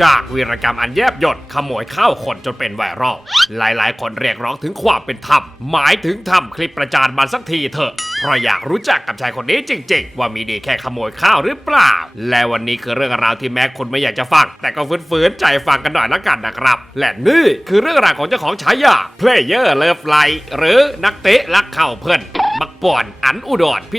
จากวีรกรรมอันแยบยลขโมยข้าวคนจนเป็นไวรัลหลายๆ คนเรียกร้องถึงความเป็นธรรมหมายถึงทำคลิปประจานมันสักทีเถอะเพราะอยากรู้จักกับชายคนนี้จริง ๆ ว่ามีดีแค่ขโมยข้าวหรือเปล่า และวันนี้คือเรื่องราวที่แม้คนไม่อยากจะฟัง แต่ก็ฟื้นๆใจฟังกันหน่อยละกันนะครับ และนี่คือเรื่องราวของเจ้าของฉายา Player Love Life หรือนักเตะรักเข่าเพิ่นบักป่อนอันอุดรพิ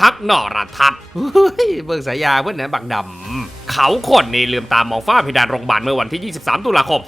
ทักษ์นอรทัศน์เฮ้ยเบิ่งสายยาเพื่อนนะบักดำ เขาคนนี้ลืมตามองฟ้าเพดานโรงพยาบาลเมื่อวันที่ 23 ตุลาคม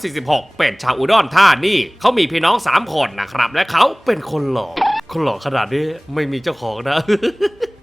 2546 เป็นชาวอุดรธานีเขามีพี่น้อง 3 คนนะครับ และเขาเป็นคนหล่อคนหล่อขนาดนี้ไม่มีเจ้าของนะ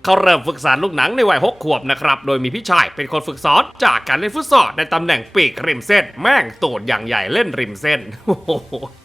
เขาเริ่มฝึกสอนลูกหนังในวัยหกขวบนะครับ โดยมีพี่ชายเป็นคนฝึกสอนจากการเล่นฟุตซอลในตำแหน่งปีกริมเส้น แม่งตูดอย่างใหญ่เล่นริมเส้น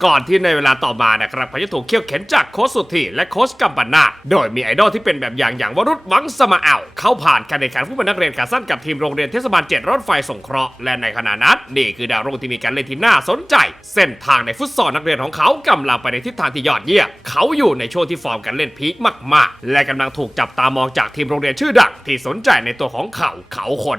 ก่อนที่ในเวลาต่อมานะครับเขาจะถูกเขี่ยวเข็นจากโค้ชสุธีและโค้ชกัมปนาโดยมีไอดอลที่เป็นแบบอย่างอย่างวรุษวังสมาเอาเขาผ่านการแข่งขันฟุตบอลนักเรียนขาสั้นกับทีมโรงเรียนเทศบาลเจ็ดรถไฟสงเคราะห์และในขณะนั้นนี่คือดาวรุ่งที่มีการเล่นที่น่าสนใจ เส้นทางในฟุตซอลนักเรียนของเขากำลังไปในทิศทางที่ยอดเยี่ยมเขาอยู่ในช่วงที่ฟอร์มการเล่นพีคมากๆ และกำลังถูกจับตามองจากทีมโรงเรียนชื่อดังที่สนใจในตัวของเขา เขาคน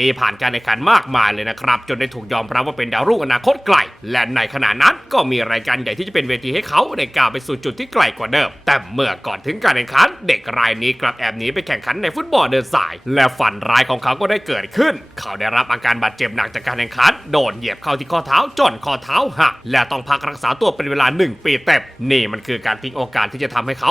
นี้ผ่านการแข่งขันมากมายเลยนะครับจนได้ถูกยอมรับว่าเป็นดาวรุ่งอนาคตไกล และในขณะนั้นก็มีรายการใหญ่ที่จะเป็นเวทีให้เขาได้ก้าวไปสู่จุดที่ไกลกว่าเดิม แต่เมื่อก่อนถึงการแข่งขัน เด็กรายนี้กลับแอบหนีไปแข่งขันในฟุตบอลเดินสาย และฝันร้ายของเขาก็ได้เกิดขึ้น เขาได้รับอาการบาดเจ็บหนักจากการแข่งขันโดนเหยียบเข้าที่ข้อเท้าจนข้อเท้าหักและต้องพักรักษาตัวเป็นเวลา 1 ปีเต็มนี่มันคือการทิ้งโอกาสที่จะทำให้เขา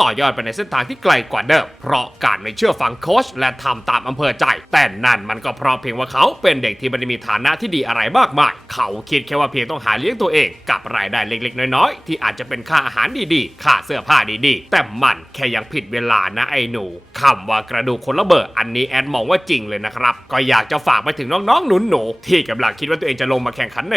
ต่อยอดไปในเส้นทางที่ไกลกว่าเดิมเพราะการไม่เชื่อฟังโค้ชและทำตามอำเภอใจ แต่นั่นมันก็เพราะเพียงว่าเขาเป็นเด็กที่ไม่ได้มีฐานะที่ดีอะไรมากมาย เขาคิดแค่ว่าเพียงต้องหาเลี้ยงตัวเองกับรายได้เล็ก ๆ น้อยๆ ที่อาจจะเป็นค่าอาหารดีๆ ค่าเสื้อผ้าดีๆ แต่มันแค่ยังผิดเวลานะไอ้หนูคำว่ากระดูกคนละเบอร์อันนี้แอดมองว่าจริงเลยนะครับ ก็อยากจะฝากไปถึงน้องๆ หนูๆ ที่กำลังคิดว่าตัวเองจะลงมาแข่งขันใน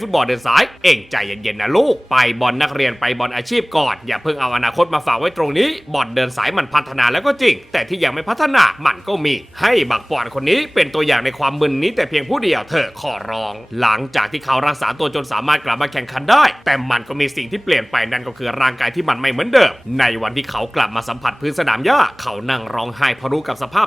ฟุตบอลเดินสาย เองใจเย็นๆนะลูก ไปบอลนักเรียนไปบอลอาชีพก่อน อย่าเพิ่งเอาอนาคตมาฝากไว้ตรงนี้ บอลเดินสายมันพัฒนาแล้วก็จริง แต่ที่ยังไม่พัฒนามันก็มี ให้บักปอนคนนี้เป็นตัวอย่างในความมึนนี้แต่เพียงผู้เดียวเถอขอร้อง หลังจากที่เขารักษาตัวจนสามารถกลับมาแข่งขันได้ แต่มันก็มีสิ่งที่เปลี่ยนไปนั่นก็คือร่างกายที่มันไม่เหมือนเดิม ในวันที่เขากลับมาสัมผัสพื้นสนามหญ้าเขานั่งร้องไห้เพราะรู้กับสภาพ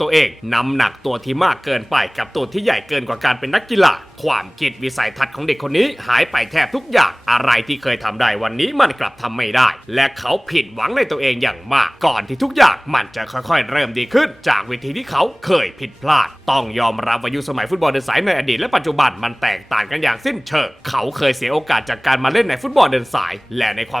ตัวเองน้ำหนักตัวที่มากเกินไปกับตัวที่ใหญ่เกินกว่าการเป็นนักกีฬาความคิดวิสัยทัศน์ของเด็กคนนี้หายไปแทบทุกอย่างอะไรที่เคยทำได้วันนี้มันกลับทำไม่ได้ และเขาผิดหวังในตัวเองอย่างมากก่อนที่ทุกอย่างมันจะค่อยๆ เริ่มดีขึ้นจากวิธีที่เขาเคยผิดพลาด ต้องยอมรับว่ายุคสมัยฟุตบอลเดินสายในอดีตและปัจจุบันมันแตกต่างกันอย่างสิ้นเชิงเขาเคยเสียโอกาสจากการมาเล่นในฟุตบอลเดินสาย และในควา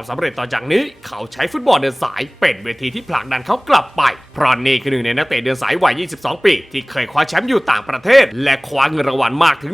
มสำเร็จต่อจากนี้ เขาใช้ฟุตบอลเดินสาย เป็นเวทีที่ผลักดันเขากลับไปเพราะนี่คือหนึ่งในนักเตะเดินสายวัย 22 ปี ที่เคยคว้าแชมป์อยู่ต่างประเทศ และคว้าเงินรางวัลมากถึง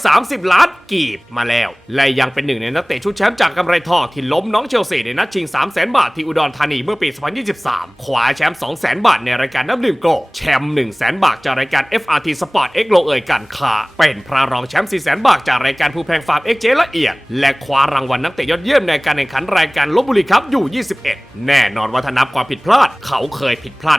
130 ล้านกีบมาแล้ว และยังเป็นหนึ่งในนักเตะชุดแชมป์จากกำไรทองที่ล้มน้องเชลซีในนัดชิง 3 0 0 0 0 0 บาทที่อุดรธานีเมื่อปี 2023 คว้าแชมป์ 2 0 0 0 0 0 บาทในรายการนับหนึ่งกลแชมป์1 0 0 0 0 0 บาทจากรายการ FRT Sport X โลเอ่ยกันคาเป็นพระรองแชมป์4 0 0 0 0 0 บาทจากรายการภูแพงฟาร์ม XJ ละเอียด และคว้ารางวัลนักเตะยอดเยี่ยมในการแข่งขันรายการลบบุรีครับอยู่ 21 แน่นอนว่าถ้านับความผิดพลาด เขาเคยผิดพลาด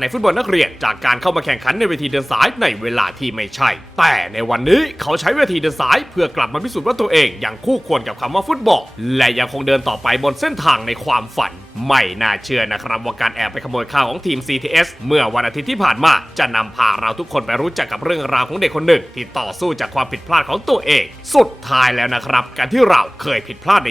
ในฟุตบอลนักเรียน จากการเข้ามาแข่งขันในเวทีเดินสายในเวลาที่ไม่ใช่ แต่ในวันนี้เขาใช้เวทีเดินสายเพื่อกลับมาพิสูจน์ว่าตัวเองยังคู่ควรกับคำว่าฟุตบอล และยังคงเดินต่อไปบนเส้นทางในความฝัน ไม่น่าเชื่อนะครับว่าการแอบไปขโมยข้าวของทีม CTS เมื่อวันอาทิตย์ที่ผ่านมา จะนำพาเราทุกคนไปรู้จักกับเรื่องราวของเด็กคนหนึ่ง ที่ต่อสู้จากความผิดพลาดของตัวเอง สุดท้ายแล้วนะครับ การที่เราเคยผิดพลาดใน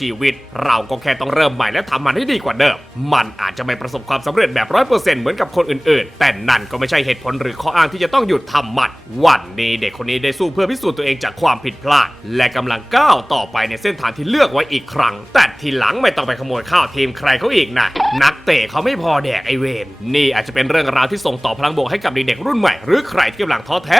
ชีวิต เราก็แค่ต้องเริ่มใหม่และทำมันให้ดีกว่าเดิม มันอาจจะไม่ประสบความสำเร็จแบบร้อยเปอร์เซ็นต์เหมือนกับคนอื่นๆ แต่นั่นก็ไม่ใช่เหตุผลหรือข้ออ้างที่จะต้องหยุดทำมัน วันนี้เด็กคนนี้ได้สู้เพื่อพิสูจน์ตัวเองจากความผิดพลาด และกำลังก้าวต่อไปในเส้นทางที่เลือกไว้อีกครั้ง แต่ทีหลังไม่ต้องไปขโมยข้าวทีมใครเขาอีกนะนักเตะเขาไม่พอแดกไอเวนนี่อาจจะเป็นเรื่องราวที่ส่งต่อพลังบวกให้กับเด็กๆรุ่นใหม่ หรือใครที่กำลังท้อแท้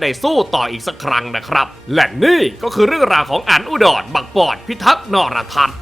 ได้สู้ต่ออีกสักครั้งนะครับ และนี่ก็คือเรื่องราวของอันอุดรบักปอดพิทักษ์นรทัศน์